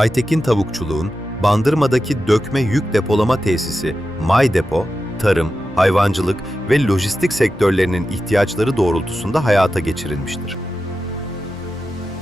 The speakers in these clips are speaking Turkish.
Aytekin Tavukçuluğun Bandırma'daki dökme yük depolama tesisi May Depo, tarım, hayvancılık ve lojistik sektörlerinin ihtiyaçları doğrultusunda hayata geçirilmiştir.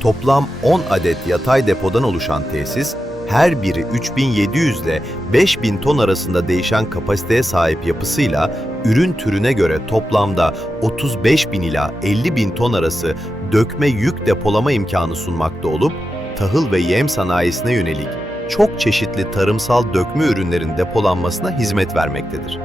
Toplam 10 adet yatay depodan oluşan tesis, her biri 3700 ile 5000 ton arasında değişen kapasiteye sahip yapısıyla ürün türüne göre toplamda 35 bin ila 50 bin ton arası dökme yük depolama imkanı sunmakta olup, tahıl ve yem sanayisine yönelik çok çeşitli tarımsal dökme ürünlerin depolanmasına hizmet vermektedir.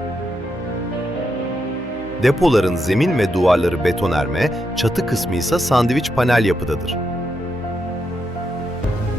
Depoların zemin ve duvarları betonerme, çatı kısmı ise sandviç panel yapıdadır.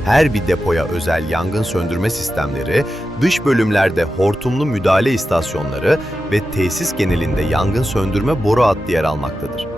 Her bir depoya özel yangın söndürme sistemleri, dış bölümlerde hortumlu müdahale istasyonları ve tesis genelinde yangın söndürme boru hattı yer almaktadır.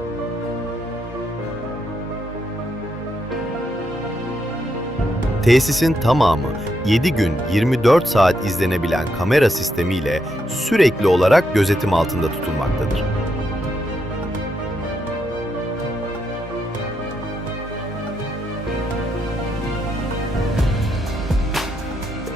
Tesisin tamamı 7 gün 24 saat izlenebilen kamera sistemiyle sürekli olarak gözetim altında tutulmaktadır.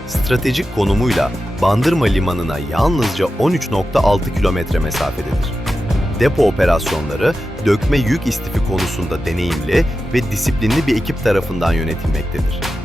Stratejik konumuyla Bandırma Limanı'na yalnızca 13.6 kilometre mesafededir. Depo operasyonları dökme yük istifi konusunda deneyimli ve disiplinli bir ekip tarafından yönetilmektedir.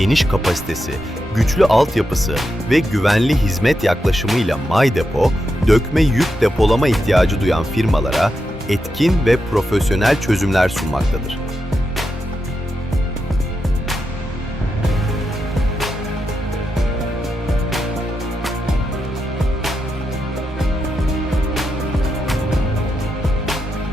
Geniş kapasitesi, güçlü altyapısı ve güvenli hizmet yaklaşımıyla May Depo, dökme yük depolama ihtiyacı duyan firmalara etkin ve profesyonel çözümler sunmaktadır.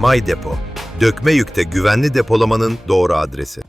May Depo, dökme yükte güvenli depolamanın doğru adresi.